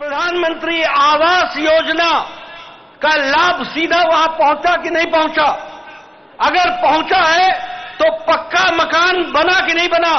प्रधानमंत्री आवास योजना का लाभ सीधा वहाँ पहुँचा कि नहीं पहुँचा? अगर पहुँचा है तो पक्का मकान बना कि नहीं बना?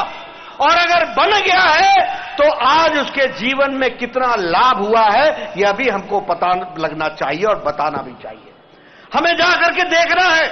और अगर बन गया है तो आज उसके जीवन में कितना लाभ हुआ है, यह भी हमको पता लगना चाहिए और बताना भी चाहिए। हमें जाकर के देखना है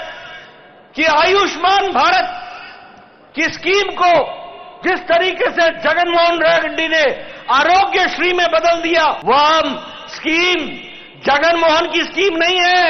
कि आयुष्मान भारत की स्कीम को जिस तरीके से जगनमोहन रेड्डी ने आरोग्य श्री में बदल दिया। वह स्कीम, जगनमोहन की स्कीम नहीं है।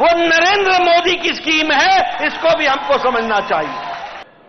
वो नरेंद्र मोदी की स्कीम है। इसको भी हमको समझना चाहिए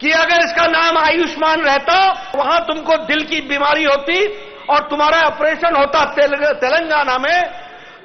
कि अगर इसका नाम आयुष्मान रहता, वहाँ तुमको दिल की बीमारी होती और तुम्हारा ऑपरेशन होता तेलंगाना में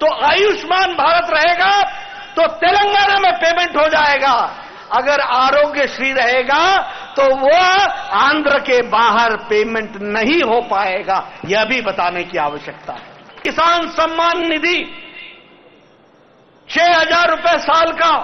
तो आयुष्मान भारत रहेगा तो तेलंगाना में पेमेंट हो जाएगा। अगर आरोग्य श्री रहेगा तो वो आंध्र के बाहर पेमेंट नहीं हो पाएगा। यह भी बताने की आवश्यकता है। किसान सम्मान निधि, छह हज़ार रुपए साल का,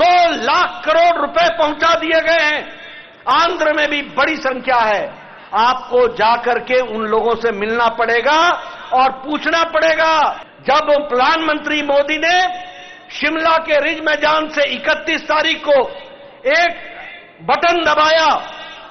दो लाख करोड़ रुपए पहुँचा दिए गए हैं। आंध्र में भी बड़ी संख्या है। आपको जाकर के उन लोगों से मिलना पड़ेगा और पूछना पड़ेगा। जब प्रधानमंत्री मोदी ने शिमला के रिज मैदान से 31 तारीख को एक बटन दबाया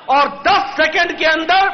और 10 सेकंड के अंदर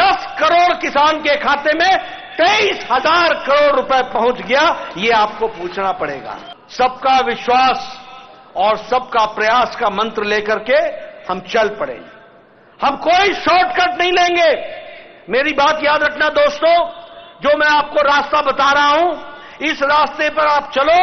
10 करोड़ किसान के खाते में तेईस हज़ार करोड़ रुपए पहुँच गया। ये आपको पूछना पड़ेगा। सबका विश्वास और सबका प्रयास का मंत्र लेकर के हम चल पड़े। हम कोई शॉर्टकट नहीं लेंगे। मेरी बात याद रखना दोस्तों, जो मैं आपको रास्ता बता रहा हूँ, इस रास्ते पर आप चलो।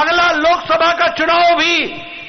अगला लोकसभा का चुनाव भी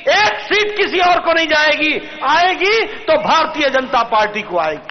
एक सीट किसी और को नहीं जाएगी। आएगी तो भारतीय जनता पार्टी को आएगी।